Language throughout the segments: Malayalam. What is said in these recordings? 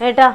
ഏട്ടാ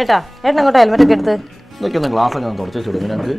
ഏട്ടാ ഏട്ടൻ അങ്ങോട്ട് ഹെൽമെറ്റ് ഒക്കെ എടുത്ത്? ഇതൊക്കെ ഒന്ന് ഗ്ലാസ് ഒക്കെ ഒന്ന് തുടച്ചു വെച്ചു നിനക്ക്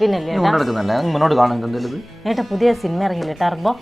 പിന്നല്ലേ ഏട്ടാ? കൊണ്ടെടുക്കുന്നല്ലേ മുന്നോട്ട് കാണാൻ എന്തെങ്കിലും ഏട്ടാ പുതിയ സിനിമ ഇറങ്ങിയില്ലേ ടർബോ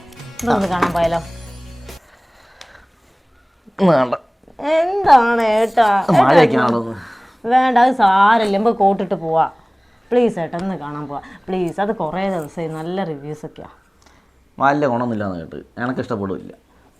ഇതൊന്ന് കാണാൻ പോയാലോ? വേണ്ട. എന്താണ് ഏട്ടാ? മഴയൊക്കെയാണോ വേണ്ട അത് സാരല്ല നമുക്ക് കോട്ടിട്ട് പോവാ. പ്ലീസ് ഏട്ടാ ഒന്ന് കാണാൻ പോവാ. പ്ലീസ് അത് കുറേ ദിവസമായി നല്ല റിവ്യൂസ് ഒക്കെയാ. വലിയ ഗുണമൊന്നുമില്ല എന്ന് കേട്ട്. എനിക്ക് ഇഷ്ടപ്പെടില്ല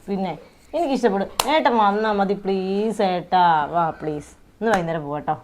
പിന്നെ? എനിക്ക് ഇഷ്ടപ്പെടും ഏട്ടൻ വന്നാ മതി പ്ലീസ് ഏട്ടാ. വാ പ്ലീസ് ഇന്ന് വൈകുന്നേരം പോവാട്ടോ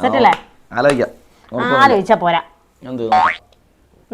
സെറ്റല്ലേ ആലോചിക്കാം. ആലോചിച്ചാ പോരാ. എന്ത്.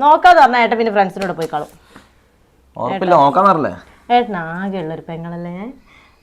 നോക്കാതെ പറഞ്ഞാൽ ഏട്ടൻ പിന്നെ ഫ്രണ്ട്സിനോട് പോയി കളും ഉറപ്പില്ല നോക്കാന്നറില്ലേ ഏട്ടൻ ആകെയുള്ളൊരു പെങ്ങളല്ലേ?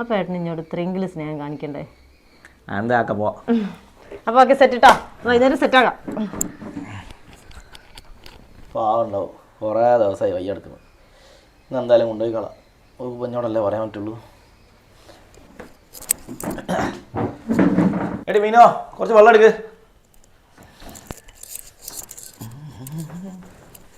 അപ്പൊ ഏട്ടൻ ഇങ്ങോട്ട് ഇത്രയെങ്കിലും സ്നേഹം കാണിക്കണ്ടേ? എന്താ അപ്പൊ പോവാ. അപ്പോൾ ഓക്കെ സെറ്റ് ഇട്ടോ വൈകുന്നേരം സെറ്റ് ആകാം. പാവുണ്ടാവും കുറേ ദിവസമായി വയ്യ ഇന്ന് എന്തായാലും കൊണ്ടുപോയി കളാം. ഒരു കുഞ്ഞോടല്ലേ പറയാൻ പറ്റുള്ളൂ? എടി മീനോ കുറച്ച് വെള്ളം എടുക്ക്.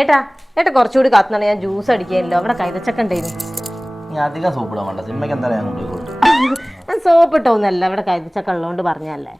ഏട്ടാ ഏട്ടാ കുറച്ചുകൂടി കാത്തുന്ന ഞാൻ ജ്യൂസ് അടിക്കാനല്ലോ അവിടെ കൈതച്ചൊക്കെ ഉണ്ടായിരുന്നു നീ അധികം സോപ്പിടാൻ വേണ്ട. സിനിമയ്ക്ക് എന്തായാലും ഞാൻ കൊണ്ടുപോയി കൊടുത്തു ഞാൻ സോപ്പ് ഇട്ടോന്നല്ല അവിടെ കൈതച്ചക്ക ഉള്ളതുകൊണ്ട് പറഞ്ഞല്ലേ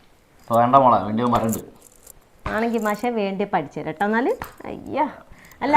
വേണ്ട മോളെ വേണ്ടി പറഞ്ഞിട്ടുണ്ട് ആണെങ്കിൽ മാഷെ വേണ്ടി പഠിച്ചു കേട്ടോ. എന്നാൽ അയ്യാ. അല്ല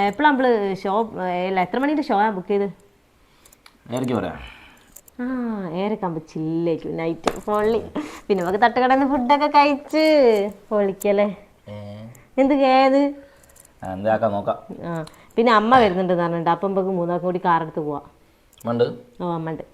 എപ്പോഴും നമ്മൾ ഷോ അല്ല എത്ര മണിന്റെ ഷോ ആണ് ബുക്ക് ചെയ്ത്? പറയാം ആ ഏറെക്കാകുമ്പോൾ ചില്ലേക്കും നൈറ്റ് പൊള്ളി. പിന്നെ നമുക്ക് തട്ടുകടയിൽ നിന്ന് ഫുഡൊക്കെ കഴിച്ച് പൊളിക്കല്ലേ? എന്ത് ഏത് എന്താ നോക്കാം. ആ പിന്നെ അമ്മ വരുന്നുണ്ട് പറഞ്ഞിട്ട് അപ്പം നമുക്ക് മൂന്നാൾക്കും കൂടി കാറെടുത്ത് പോവാം. ഓ അമ്മ ഉണ്ട്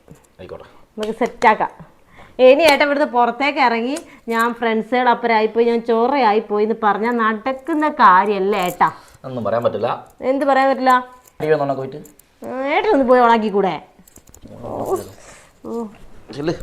ആയിക്കോട്ടെ. നമുക്ക് സെറ്റാക്കാം ഇനി ഏട്ടൻ ഇവിടുന്ന് പുറത്തേക്ക് ഇറങ്ങി ഞാൻ ഫ്രണ്ട്സുകളപ്പുറമായിപ്പോയി ഞാൻ ചോറയായിപ്പോയി എന്ന് പറഞ്ഞാൽ നടക്കുന്ന കാര്യമല്ലേ ഏട്ടാ? ഒന്നും പറയാൻ പറ്റില്ല. എന്ത് പറയാൻ പറ്റില്ല? ഒന്നും പോയിട്ട്? ഏട്ടൻ ഒന്ന് പോയി ഉണക്കിക്കൂടെ ഓ ചെല്ല്.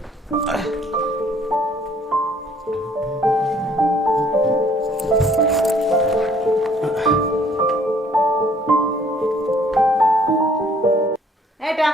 ഏട്ടാ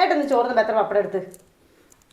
ഏട്ടൻ ചോറിന് എത്ര പപ്പടം എടുത്ത്?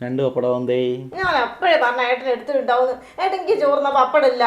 രണ്ട് പപ്പടം എന്തേ? ഞാൻ അപ്പഴേ പറഞ്ഞ ഏട്ടൻ എടുത്തിട്ടുണ്ടാവുന്നു ഏട്ടൻ എനിക്ക് ചോറിന് പപ്പടം ഇല്ല.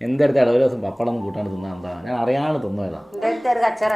എന്തെടുത്താണ് ഒരു ദിവസം പപ്പടം ഒന്നും കൂട്ടാണ്ട് തിന്നാ എന്താ? ഞാൻ അറിയാണ്ട് തിന്നതാ. എന്റെ ഒരു കച്ചറ?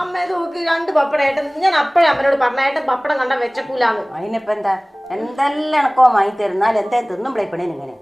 അമ്മ ഇത് നോക്ക് രണ്ട് പപ്പടം ഏട്ടൻ ഞാൻ അപ്പോഴേ അമ്മനോട് പറഞ്ഞേട്ടൻ പപ്പടം കണ്ട വെച്ചക്കൂലാന്ന്. അതിനിപ്പോ എന്താ? എന്തെല്ലാം ഇണക്കോ വാങ്ങി തരുന്നാൽ എന്തേ തിന്നുമ്പളേ പണി ഇങ്ങനെ?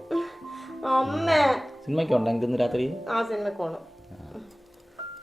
അമ്മേ. സിനിമയ്ക്ക് ഉണ്ടെങ്കിൽ ഇന്ന് രാത്രി? ആ സിനിമ പോണം.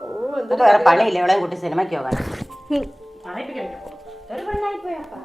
ഓ എന്ത് വേറെ പണിയില്ല എവിടെയും കുട്ടി സിനിമയ്ക്ക് പോകാൻ. ഏട്ടാ ഒരു പെണ്ണായി ഏട്ടാ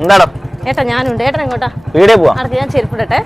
എന്താടോ? ഏട്ടാ ഞാനുണ്ട് ഏട്ടൻ എങ്ങോട്ടാ? വീടേ പോവാ? ഞാൻ ചെരുപ്പിടട്ടെ.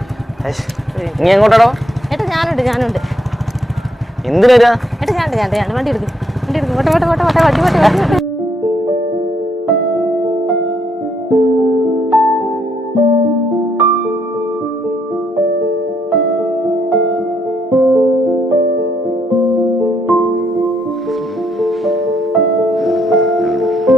നീ എങ്ങോട്ടാടോ? ഏട്ടാ ഞാനുണ്ട് ഞാനുണ്ട്. എന്തിനാ ഏട്ടാ ഞാനുണ്ട് ഞാൻ വണ്ടി എടുക്കും വണ്ടി എടുക്കും. വട്ടെ വട്ടെ വട്ടെ വട്ടെ വണ്ടി വട്ടെ വണ്ടി.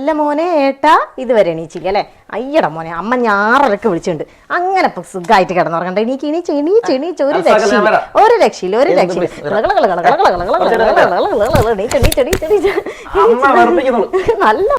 അല്ല മോനെ ഏട്ടാ ഇതുവരെ എണീച്ചില്ല അല്ലേ? അയ്യട മോനെ അമ്മ ഞാറൊക്കെ വിളിച്ചിട്ടുണ്ട്. അങ്ങനെ ഇപ്പൊ സുഖമായിട്ട് കിടന്നുറങ്ങണ്ട? എനിക്ക് എണീച്ച് എണീച്ച് എണീച്ച് ഒരു രക്ഷയില്ല. ഒരു രക്ഷയില്ല ഒരു രക്ഷയില്ല. നല്ല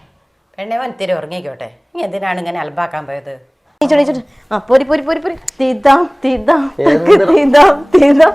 പെണ്ണെ വൻ തിരി ഉറങ്ങിക്കോട്ടെ. ഇനി എന്തിനാണ് ഇങ്ങനെ അൽബാക്കാൻ പോയത്? പോരി പോരി പോരി പോരി തിതാം തിതാം തിതാം തിതാം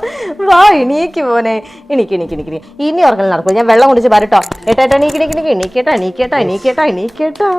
വാ ഇണീക്ക് പോനെ ഇണിക്ക് ഇണിക്ക് ഇണിക്ക്. ഇനി ഉറങ്ങൽ നടക്കും ഞാൻ വെള്ളം കുടിച്ച് വരട്ടോ ഏട്ടാ എണീക്ക് എണീക്ക് എണീക്ക് എണീക്കേട്ടാ എണീക്കേട്ടാ എണീക്കേട്ടാ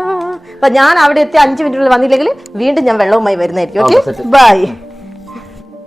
അപ്പൊ ഞാൻ അവിടെ എത്തി അഞ്ച് മിനിറ്റിനുള്ളിൽ വന്നില്ലെങ്കിൽ വീണ്ടും ഞാൻ വെള്ളവുമായി വരുന്നതായിരിക്കും ഓക്കെ ബൈ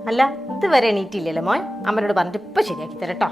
അല്ല ഇതുവരെ എണീറ്റില്ലല്ലോ മോൻ അമ്മനോട് പറഞ്ഞിട്ട് ഇപ്പൊ ശരിയാക്കി തരട്ടോ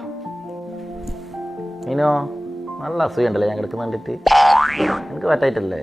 നല്ല അസൂയുണ്ടല്ലേ ഞാൻ കിടക്കുന്ന കണ്ടിട്ട് എനിക്ക് പറ്റായിട്ടല്ലേ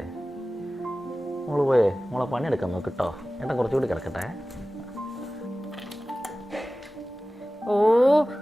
മോൾ പോയേ. മോളെ പണിയെടുക്കാൻ നോക്കിട്ടോ ഏട്ടാ കുറച്ചുകൂടി കിടക്കട്ടെ. ഓ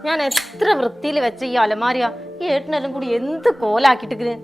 ഞാൻ എത്ര വൃത്തിയിൽ വെച്ച ഈ അലമാരിയ ഈ ഏട്ടനെല്ലാം കൂടി എന്ത് കോലാക്കിട്ടിരിക്കുന്നു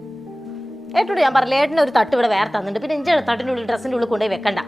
ഏട്ടനോട് ഞാൻ പറഞ്ഞില്ല ഏട്ടനെ ഒരു തട്ട് ഇവിടെ വേറെ തന്നിട്ടുണ്ട്. പിന്നെ എന്റെ തട്ടിന്റെ ഉള്ളിൽ ഡ്രസ്സിന്റെ ഉള്ളിൽ കൊണ്ടുപോയി വെക്കണ്ട.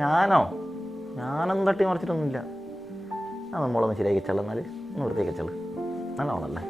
ഞാനോ? ഞാനൊന്നും തട്ടി മറിച്ചിട്ടൊന്നുമില്ല. ആ നമ്മളൊന്ന് ശരിയാക്കി ചെല്ലാം ഒന്ന് വൃത്തിയാക്കി ചെല്ലു നല്ലോണല്ലേ?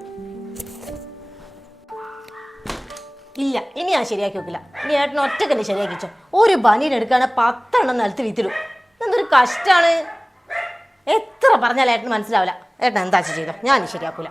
ഇല്ല ഇനി ഞാൻ ശരിയാക്കി വെക്കില്ല. ഇനി ഏട്ടൻ ഒറ്റക്കല്ലേ ശരിയാക്കിച്ചോ? ഒരു ബനീൻ എടുക്കുകയാണെങ്കിൽ പത്തെണ്ണം നിലത്ത് വീത്തിടും. എന്തൊരു കഷ്ടമാണ് എത്ര പറഞ്ഞാലും ഏട്ടന് മനസ്സിലാവില്ല. ഏട്ടൻ എന്താ ചെയ്തോ ഞാൻ ശരിയാക്കൂല.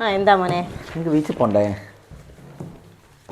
ആ എന്താ മോനെ? എനിക്ക് വീട്ടിൽ പോണ്ടേ?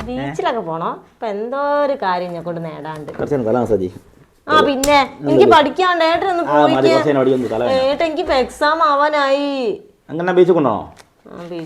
ബീച്ചിലൊക്കെ പോണോ? ഇപ്പൊ എന്തോ ഒരു കാര്യം ഞാൻ കൊണ്ട് നേടാണ്ട്. തല മസാജി ആ പിന്നെ എനിക്ക് പഠിക്കാണ്ട് ഏട്ടനൊന്ന് ആ മതി പോയിക്കേ കുറച്ച് നേരം അടിയൊന്ന് തല വേദന. ഏട്ടാ എനിക്ക് ഇപ്പൊ എക്സാം ആവാനായി അങ്ങനെ ബീച്ച്.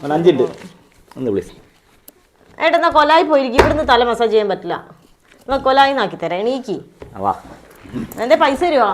ഒരു അഞ്ചിട്ട് ഒന്ന് പ്ലീസ് കൊലായി പോയിരിക്കും. ഇവിടുന്ന് തല മസാജ് ചെയ്യാൻ പറ്റില്ല. എന്നാ കൊലായി നാക്കി തരാം. എണീക്ക്. വാ. എന്റെ പൈസ തരുവോ?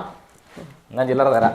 ഞാൻ ചില്ലറ തരാം.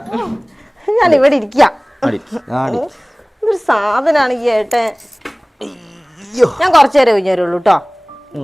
ഞാൻ ഇവിടെ ഇരിക്കാം ഇതൊരു സാധനമാണ് ഈ ഏട്ടൻ. ഞാൻ കുറച്ചു നേരം കഴിഞ്ഞുള്ളൂ കേട്ടോ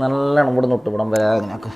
നല്ലോണം ഇവിടെ നിന്ന് ഇവിടം വരെ അങ്ങനെയൊക്കെ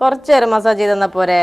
കുറച്ചു നേരം മസാജ് ചെയ്ത് തന്നാ പോരെ.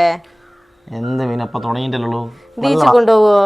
എന്ത് മീൻ അപ്പൊ തുടങ്ങിയിട്ടല്ലോ ബീച്ചിൽ കൊണ്ടുപോവോ?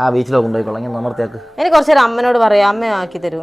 ആ ബീച്ചിലോ കൊണ്ടുപോയിക്കോളാം ഇങ്ങനെ നമർത്തിയാക്ക് എനിക്ക് കുറച്ചു നേരം അമ്മനോട് പറയാം. അമ്മ ആക്കി തരൂ.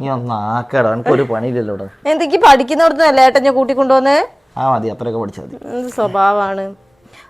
നീ ഒന്ന് ആക്കടാ. എനിക്കൊരു പണിയില്ലല്ലോ ഇവിടെ. എന്തൊക്കെ പഠിക്കുന്നിടത്തുനിന്നല്ലേ ഏട്ടൻ ഞാൻ കൂട്ടിക്കൊണ്ടുവന്ന് ആ മതി. അത്രയൊക്കെ പഠിച്ചാൽ മതി. എന്ത് സ്വഭാവമാണ്.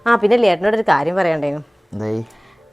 ആ പിന്നെ ലേട്ടനോട് ഒരു കാര്യം പറയണ്ടേനു. എന്തായി?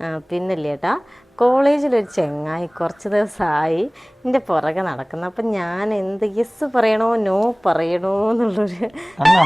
ആ പിന്നെ ഏട്ടാ കോളേജിലൊരു ചെങ്ങായി കുറച്ച് ദിവസമായി എന്റെ പുറകെ നടക്കുന്നു. അപ്പം ഞാൻ എന്ത് യെസ് പറയണോ നോ പറയണോ എന്നുള്ളൊരു എന്റെ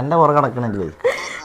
എന്റെ പുറകെ കിടക്കണമെങ്കിലേ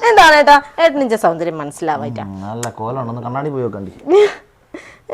എന്താണ് ഏട്ടാ? ഏട്ടനിന്റെ സൗന്ദര്യം മനസ്സിലാവായിട്ടാ. നല്ല കോലമുണ്ടെന്ന് കണ്ണാടി പോയി നോക്കണ്ടി.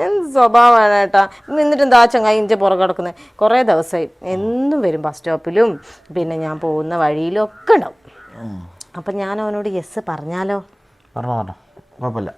എന്ത് സ്വഭാവമാണ് ഏട്ടാ? എന്നിട്ട് എന്താ ചങ്ങായി ഇഞ്ചെ പുറകെ കിടക്കുന്നത് കുറേ ദിവസമായി എന്നും വരും ബസ് സ്റ്റോപ്പിലും പിന്നെ ഞാൻ പോകുന്ന വഴിയിലും ഒക്കെ ഉണ്ടാവും. അപ്പം ഞാൻ അവനോട് യെസ് പറഞ്ഞാലോ? പറഞ്ഞോ പറഞ്ഞോ. കുഴപ്പമില്ല.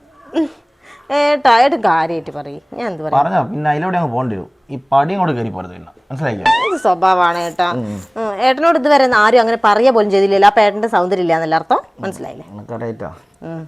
ഏട്ടാ ഏട്ടൻ കാര്യമായിട്ട് പറയും ഞാൻ എന്ത് പറയും പറഞ്ഞോ പിന്നെ അതിലൂടെ അങ്ങ് പോകേണ്ടി വരും ഈ പടിയും കൂടെ കയറി പോരുത് പിന്നെ എന്ത് സ്വഭാവമാണ് ഏട്ടാ ഉം. ഏട്ടനോട് ഇതുവരെ ആരും അങ്ങനെ പറയുക പോലും ചെയ്തില്ലല്ലോ അപ്പം ഏട്ടന്റെ സൗന്ദര്യം ഇല്ല എന്നല്ല അർത്ഥം മനസ്സിലായില്ലേ എനിക്കറിയായിട്ടാ ഉം.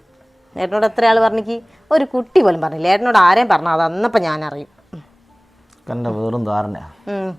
ഏട്ടനോട് എത്ര ആൾ പറഞ്ഞിക്ക് ഒരു കുട്ടി പോലും പറഞ്ഞില്ല ഏട്ടനോട് ആരെയും പറഞ്ഞാൽ അത് അന്നപ്പം ഞാൻ അറിയും കണ്ട വേറും ധാരണ ഉം.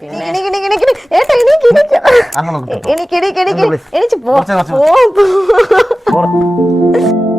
പിന്നെ എണീക്ക്, എണീക്ക്, എണീക്ക്, എണീക്ക്. ഏട്ടാ, എണീക്ക്, എണീക്ക്. അങ്ങനെ ഒന്ന് കിട്ടോ എണീക്ക്, എണീക്ക്, എണീക്ക്. ഒന്ന് please. എണീച്ച് പോ. കുറച്ച്, കുറച്ച്. പോ, പോ.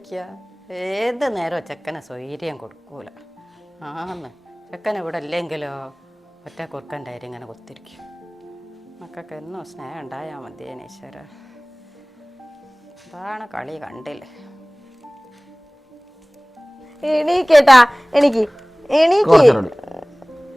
എന്ത് കളിക്കുക ഏത് നേരോ ചെക്കനെ സ്വൈര്യം കൊടുക്കൂല. ആന്ന്. ചെക്കൻ ഇവിടെ ഇല്ലെങ്കിലോ ഒറ്റ കുറുക്കന്റെ അരി ഇങ്ങനെ കുത്തിരിക്കും. മക്കൾക്ക് എന്നും സ്നേഹം ഉണ്ടായാൽ മതി ഈശ്വര. അതാണ് കളി കണ്ടില്ലേ? എണീക്കേട്ടാ എനിക്ക് എണീക്ക്.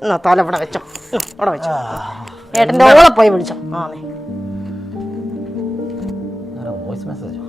എന്നാ തല ഇവിടെ വെച്ചോ. ഇവിടെ വെച്ചോ. ഏട്ടന്റെ ഓളെ പോയി വിളിച്ചോ. ആ വോയിസ് മെസ്സേജോ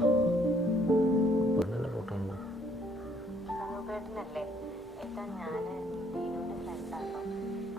ഞാൻ ദീനുവിന്റെ ഫ്രണ്ടാട്ടോ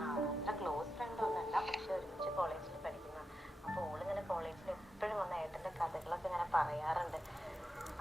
അത്ര ക്ലോസ് ഫ്രണ്ട് ഒന്നല്ല പക്ഷെ ഒരുമിച്ച് കോളേജിൽ പഠിക്കുന്ന. അപ്പോൾ ഓളിങ്ങനെ കോളേജിൽ എപ്പോഴും വന്ന ഏട്ടന്റെ കഥകളൊക്കെ ഇങ്ങനെ പറയാറുണ്ട്.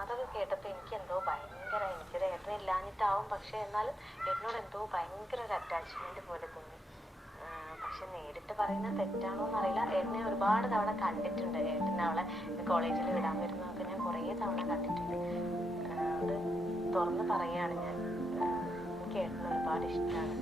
അതൊക്കെ കേട്ടപ്പോൾ എനിക്ക് എന്തോ ഭയങ്കര എനിക്കൊരു ഏട്ടൻ ഇല്ലാഞ്ഞിട്ടാവും പക്ഷെ എന്നാൽ ഏട്ടനോട് എന്തോ ഭയങ്കര ഒരു അറ്റാച്ച്മെന്റ് പോലെ തോന്നി. പക്ഷെ നേരിട്ട് പറയുന്നത് തെറ്റാണോ എന്നറിയില്ല. എന്നെ ഒരുപാട് തവണ കണ്ടിട്ടുണ്ട്. ഏട്ടൻ അവളെ കോളേജിൽ വിടാൻ വരുന്നതൊക്കെ ഞാൻ കുറേ തവണ കണ്ടിട്ടുണ്ട്. അത് തുറന്ന് പറയാണ് ഞാൻ. എനിക്ക് ഏട്ടനെ ഒരുപാട് ഇഷ്ടമാണ്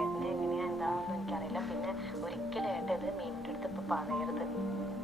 ഏട്ടനെ എങ്ങനെയാ എന്താണെന്ന് എനിക്കറിയില്ല. പിന്നെ ഒരിക്കലും ഏട്ടൻ ഇത് മീനിന്റെ അടുത്ത് ഇപ്പം പറയരുത്.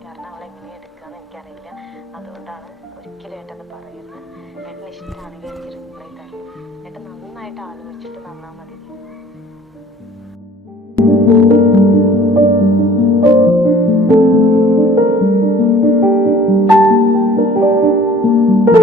കാരണം അവളെ എങ്ങനെയാ എടുക്കാന്ന് എനിക്കറിയില്ല. അതുകൊണ്ടാണ് ഒരിക്കലും ഏട്ടത് പറയരുത്. ഏട്ടന് ഇഷ്ടമാണെങ്കിൽ എനിക്ക് റിപ്ലൈ തരണം. ഏട്ടൻ നന്നായിട്ട് ആലോചിച്ചിട്ട് തന്നാൽ മതി.